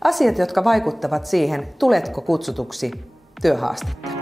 Asiat, jotka vaikuttavat siihen, tuletko kutsutuksi työhaastatteluun.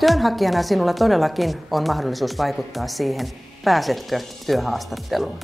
Työnhakijana sinulla todellakin on mahdollisuus vaikuttaa siihen, pääsetkö työhaastatteluun.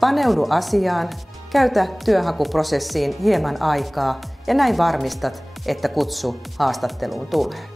Paneudu asiaan, käytä työhakuprosessiin hieman aikaa ja näin varmistat, että kutsu haastatteluun tulee.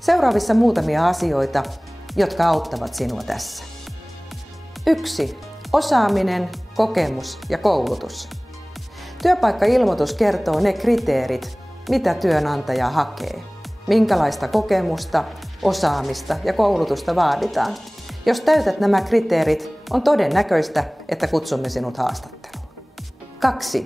Seuraavissa muutamia asioita, jotka auttavat sinua tässä. 1. Osaaminen, kokemus ja koulutus. Työpaikkailmoitus kertoo ne kriteerit, mitä työnantaja hakee, minkälaista kokemusta, osaamista ja koulutusta vaaditaan. Jos täytät nämä kriteerit, on todennäköistä, että kutsumme sinut haastatteluun. 2.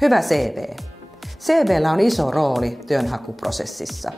Hyvä CV. CVllä on iso rooli työnhakuprosessissa.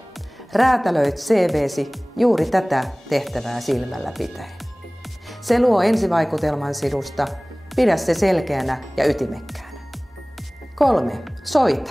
Räätälöit CVsi juuri tätä tehtävää silmällä pitäen. Se luo ensivaikutelman sinusta, pidä se selkeänä ja ytimekkäänä. 3. Soita.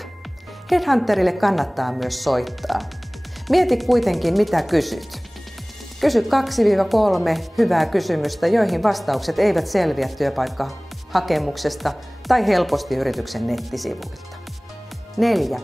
Headhunterille kannattaa myös soittaa. Mieti kuitenkin, mitä kysyt. Kysy 2-3 hyvää kysymystä, joihin vastaukset eivät selviä työpaikkahakemuksesta tai helposti yrityksen nettisivuilta. 4.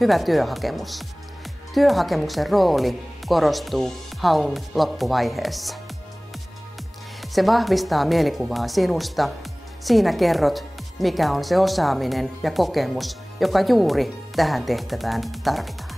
Hyvä työhakemus. Työhakemuksen rooli korostuu haun loppuvaiheessa. Se vahvistaa mielikuvaa sinusta. Siinä kerrot, mikä on se osaaminen ja kokemus, joka juuri tähän tehtävään tarvitaan.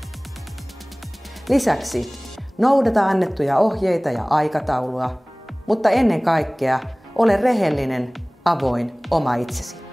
Lisäksi noudata annettuja ohjeita ja aikataulua, mutta ennen kaikkea ole rehellinen, avoin oma itsesi.